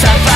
suffer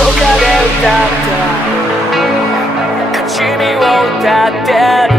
歌った勝ち身を歌ってる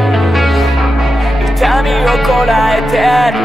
痛みをこらえてる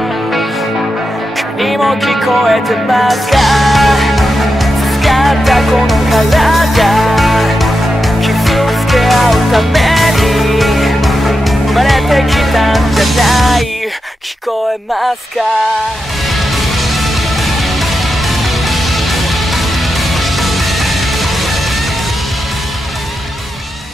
君にも聞こえてますか使ったこの体傷つけ合うために生まれてきたんじゃない。聞こえますか？